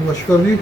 ਨਮਸਕਾਰ ਜੀ।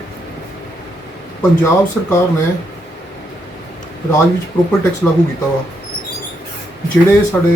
ਪੰਜਾਬ ਸਰਕਾਰ ਨੇ ਰਾਜ ਵਿੱਚ ਪ੍ਰੋਪਰ ਟੈਕਸ ਲਾਗੂ ਕੀਤਾ ਵਾ। ਜਿਹੜੇ ਸਾਡੇ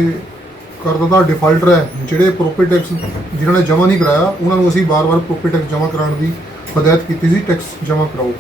ਕਰਦਾਤਾ ਡਿਫਾਲਟਰ ਹੈ, ਜਿਹੜੇ ਪ੍ਰੋਪਰ ਟੈਕਸ ਜਿਨ੍ਹਾਂ ਨੇ ਜਮ੍ਹਾਂ ਨਹੀਂ ਕਰਾਇਆ, ਉਹਨਾਂ ਨੂੰ ਅਸੀਂ ਵਾਰ-ਵਾਰ ਪ੍ਰੋਪਰ ਟੈਕਸ ਜਮ੍ਹਾਂ ਕਰਾਉਣ ਦੀ ਹਦਾਇਤ ਕੀਤੀ ਸੀ ਟੈਕਸ ਜਮ੍ਹਾਂ ਕਰਾਓ।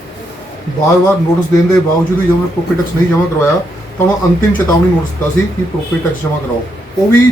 ਵਾਰ-ਵਾਰ ਨੋਟਿਸ ਦੇਣ ਦੇ ਬਾਵਜੂਦ ਵੀ ਜਦੋਂ ਪ੍ਰੋਪਰ ਟੈਕਸ ਨਹੀਂ ਜਮ੍ਹਾਂ ਕਰਵਾਇਆ, ਤਾਂ ਉਹਨਾਂ ਅੰਤਿਮ ਚੇਤਾਵਨੀ ਨੋਟਿਸ ਦਿੱਤਾ ਸੀ ਕਿ ਪ੍ਰੋਪਰ ਟੈਕਸ ਜਮ੍ਹਾਂ ਕਰਾਓ। ਉਹ ਵੀ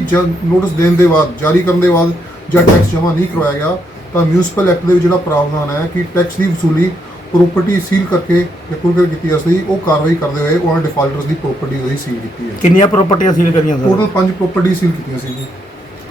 ਨੋਟਿਸ ਦੇਣ ਦੇ ਬਾਅਦ, ਜਾਰੀ ਕਰਨ ਦੇ ਬਾਅਦ ਜਾਂ ਟੈਕਸ ਜਮ੍ਹਾਂ ਨਹੀਂ ਕਰਵਾਇਆ ਗਿਆ ਤਾਂ ਮਿਊਨਿਸਪਲ ਐਕਟ ਦੇ ਵਿੱਚ ਜਿਹੜਾ ਪ੍ਰਾਵਧਾਨ ਹੈ ਕਿ ਟੈਕਸ ਦੀ ਵਸੂਲੀ ਪ੍ਰਾਪਰਟੀ ਸੀਲ ਕਰਕੇ ਜਾਂ ਕੁਰਕਰ ਕੀਤੀ ਜਾਂਦੀ ਉਹ ਕਾਰਵਾਈ ਕਰਦੇ ਹੋਏ ਉਹਨਾਂ ਡਿਫਾਲਟਰਸ ਦੀ ਪ੍ਰਾਪਰਟੀ ਉਹਦੀ ਸੀਲ ਕੀਤੀ ਹੈ। ਕਿੰਨੀਆਂ ਪ੍ਰਾਪਰਟੀਆਂ ਸੀਲ ਕਰੀਆਂ ਸਰ? ਟੋਟਲ ਪੰਜ ਪ੍ਰਾਪਰਟੀ ਸੀਲ ਕੀਤੀਆਂ ਸੀ ਜੀ।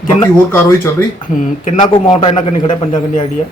ਬਾਕੀ ਹੋਰ ਕਾਰਵਾਈ ਚੱਲ ਰਹੀ। ਹੂੰ ਕਿੰਨਾ ਕੋ ਅਮਾਉਂਟ ਹੈ ਇਹਨਾਂ ਕਿੰਨੀ ਖੜਿਆ ਪੰਜਾਂ ਕਿੰਨੀ ਆਈਡੀਆ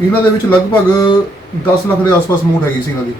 ਇਹਨਾਂ ਦੇ ਵਿੱਚ ਲਗਭਗ 10 ਲੱਖ ਦੇ ਆਸ-ਪਾਸ ਅਮਾਉਂਟ ਹੈਗੀ ਸੀ ਇਹਨਾਂ ਦੀ।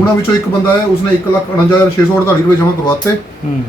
ਉਹਨਾਂ ਵਿੱਚੋਂ ਇੱਕ ਬੰਦਾ ਹੈ ਉਸਨੇ 1,49,648 ਰੁਪਏ ਜਮ੍ਹਾਂ ਕਰਵਾਤੇ। ਹੂੰ।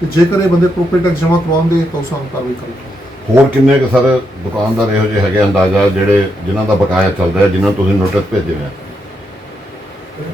ਤੇ ਜੇਕਰ ਇਹ ਬੰਦੇ ਪ੍ਰੋਪਰਟੀ ਟੈਕਸ ਜਮ੍ਹਾਂ ਕਰਵਾਉਂਦੇ ਤਾਂ ਉਸ ਨੂੰ ਕਾਰਵਾਈ ਕਰੂਗਾ। ਹੋਰ ਕਿੰਨੇ ਕੁ ਸਰ ਦੁਕਾਨਦਾਰ ਇਹੋ ਜਿਹੇ ਹੈਗੇ ਅੰਦਾਜ਼ਾ ਜਿਹੜੇ ਜਿਨ੍ਹਾਂ ਦਾ ਬਕਾਇਆ ਚੱਲ ਰਿਹਾ, ਜਿਨ੍ਹਾਂ ਨੂੰ ਤੁਸੀਂ ਨੋਟਿਸ ਭੇਜੇ ਹੋਏ ਆ?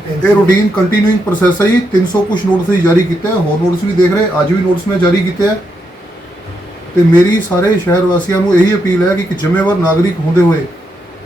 ਇਹ ਰੂਟੀਨ ਕੰਟੀਨਿਊਇੰਗ ਪ੍ਰੋਸੈਸ ਹੈ ਜੀ 300 ਕੁਝ ਨੋਟਿਸ ਜਾਰੀ ਕੀਤੇ ਆ, ਹੋਰ ਨੋਟਿਸ ਵੀ ਦੇਖ ਰਹੇ, ਅੱਜ ਵੀ ਨੋਟਿਸ ਮੈਂ ਜਾਰੀ ਕੀਤੇ ਆ। ਤੇ ਮੇਰੀ ਸਾਰੇ ਸ਼ਹਿਰ ਵਾਸੀਆਂ ਨੂੰ ਇਹੀ ਅਪੀਲ ਹੈ ਕਿ ਇੱਕ ਜ਼ਿੰਮੇਵਾਰ ਨਾਗਰਿਕ ਹੁੰਦੇ ਹੋਏ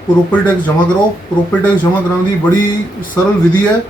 ਪ੍ਰੋਪਰਟੀ ਟੈਕਸ ਜਮ੍ਹਾਂ ਕਰੋ। ਪ੍ਰੋਪਰਟੀ ਟੈਕਸ ਜਮ੍ਹਾਂ ਕਰਾਉਣ ਦੀ ਬੜੀ ਸਰਲ ਵਿਧੀ ਹੈ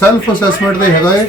ਸੈਲਫ ਅਸੈਸਮੈਂਟ ਤੇ ਹੈਗਾ ਹੈ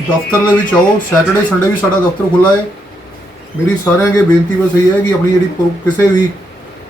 ਦਫ਼ਤਰ ਦੇ ਵਿੱਚ ਆਓ ਸੈਟਰਡੇ ਸੰਡੇ ਵੀ ਸਾਡਾ ਦਫ਼ਤਰ ਖੁੱਲਾ ਹੈ ਮੇਰੀ ਸਾਰਿਆਂ ਅੱਗੇ ਬੇਨਤੀ ਬਸ ਇਹ ਹੈ ਕਿ ਆਪਣੀ ਜਿਹੜੀ ਪ੍ਰੋ- ਕਿਸੇ ਵੀ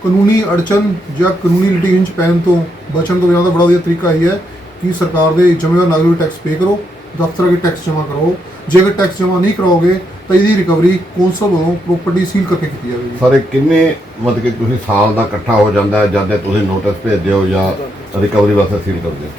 ਕਾਨੂੰਨੀ ਅੜਚਨ ਜਾਂ ਕਾਨੂੰਨੀ ਲਿਟੀਗੇਸ਼ਨ 'ਚ ਪੈਣ ਤੋਂ ਬਚਣ ਤੋਂ ਬਚਾਉਣ ਦਾ ਬੜਾ ਵਧੀਆ ਤਰੀਕਾ ਇਹ ਹੈ ਕਿ ਸਰਕਾਰ ਦੇ ਜ਼ਿੰਮੇਵਾਰ ਨਾਗਰਿਕ ਟੈਕਸ ਪੇ ਕਰੋ ਦਫ਼ਤਰ ਅੱਗੇ ਟੈਕਸ ਜਮ੍ਹਾਂ ਕਰੋ। ਜੇਕਰ ਟੈਕਸ ਜਮ੍ਹਾਂ ਨਹੀਂ ਕਰਾਓਗੇ ਤਾਂ ਇਹਦੀ ਰਿਕਵਰੀ ਕੌਂਸਲ ਵੱਲੋਂ ਪ੍ਰੋਪਰਟੀ ਸੀਲ ਕਰਕੇ ਕੀਤੀ ਜਾਵੇਗੀ। ਸਰ ਇਹ ਕਿੰਨੇ ਮਤਲਬ ਕਿ ਤੁਸੀਂ ਸਾਲ ਦਾ ਇਕੱਠਾ ਹੋ ਜਾਂਦਾ ਹੈ ਜਦ ਤੁਸੀਂ ਨੋਟਿਸ ਭੇਜਦੇ ਹੋ ਜਾਂ ਰਿਕਵਰੀ ਵਾਸਤੇ ਸੀਲ ਕਰਦੇ ਹੋ?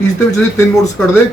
ਇਸ ਦੇ ਵਿੱਚ ਅਸੀਂ ਤਿੰਨ ਨੋਟਿਸ ਕੱਢਦੇ।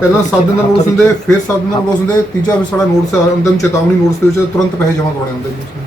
ਪਹਿਲਾਂ 7 ਦਿਨ ਦਾ ਨੋਟਿਸ ਹੁੰਦੇ ਫਿਰ 7 ਦਿਨ ਦਾ ਨੋਟਿਸ ਹੁੰਦੇ ਤੀਜਾ ਫਿਰ ਸਾਡਾ ਨੋਟਿਸ ਅੰਤਮ ਚੇਤਾਵਨੀ ਨੋਟਿਸ ਦੇ ਵਿੱਚ ਤੁਰੰਤ ਪੈਸੇ ਜਮ੍ਹਾਂ ਕਰਵਾਉਣੇ ਹੁੰਦੇ ਜੀ।